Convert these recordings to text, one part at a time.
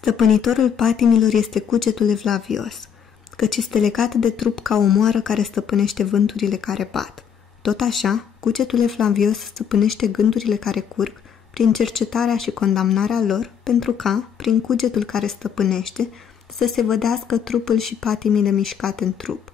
Stăpânitorul patimilor este cugetul evlavios, căci este legat de trup ca o moară care stăpânește vânturile care bat. Tot așa, cugetul evlavios stăpânește gândurile care curg prin cercetarea și condamnarea lor, pentru ca, prin cugetul care stăpânește, să se vădească trupul și patimile mișcate în trup.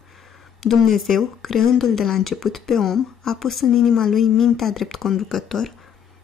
Dumnezeu, creându-l de la început pe om, a pus în inima lui mintea drept conducător,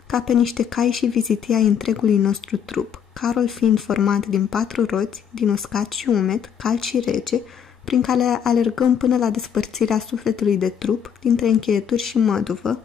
ca pe niște cai și vizitii ai întregului nostru trup, carul fiind format din patru roți, din uscat și umed, cald și rece, prin care alergăm până la despărțirea sufletului de trup dintre încheieturi și măduvă,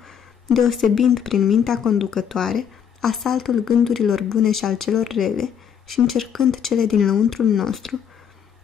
deosebind prin mintea conducătoare asaltul gândurilor bune și al celor rele și încercând cele din lăuntrul nostru,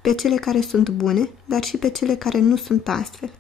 pe cele care sunt bune, dar și pe cele care nu sunt astfel.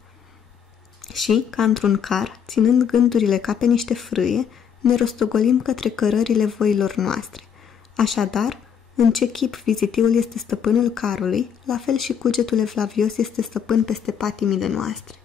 Și, ca într-un car, ținând gândurile ca pe niște frâie, ne rostogolim către cărările voilor noastre. Așadar, în ce chip vizitiul este stăpânul carului, la fel și cugetul evlavios este stăpân peste patimile noastre.